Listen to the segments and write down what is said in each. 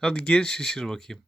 Hadi geri şişir bakayım.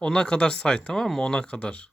Ona kadar say tamam mı? Ona kadar.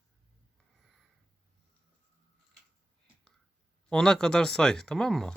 Ona kadar say tamam mı?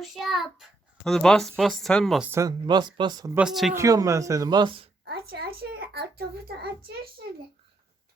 Uşap. Hadi bas bas sen bas sen bas bas hadi bas çekiyorum ben seni bas. Aç aç aç topu da açırsın.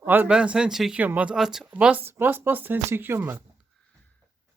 Al ben seni çekiyorum hadi aç bas bas bas seni çekiyorum ben.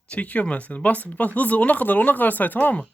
Çekiyorum ben seni bas bas hızlı ona kadar ona kadar say tamam mı?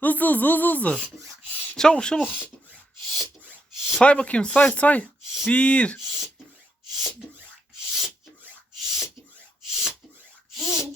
Hızlı hızlı hızlı hızlı. Çabuk çabuk. Say bakayım say say. Bir. Bir,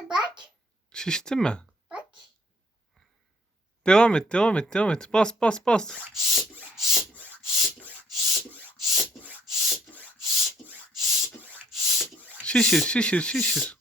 size bak. Şişti mi? Bak. Devam et devam et devam et. Bas bas bas. Şişir şişir şişir.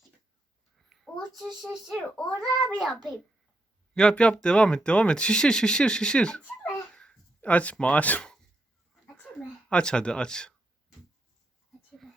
O şişir oraya mı yapayım? Yap yap devam et devam et. Şişir şişir şişir. Açma açma. Açayım mı? Aç hadi aç. Açayım mı?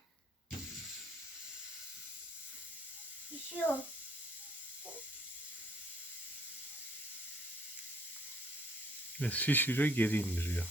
Şişiyor. Ve Şişiriyor geri indiriyor.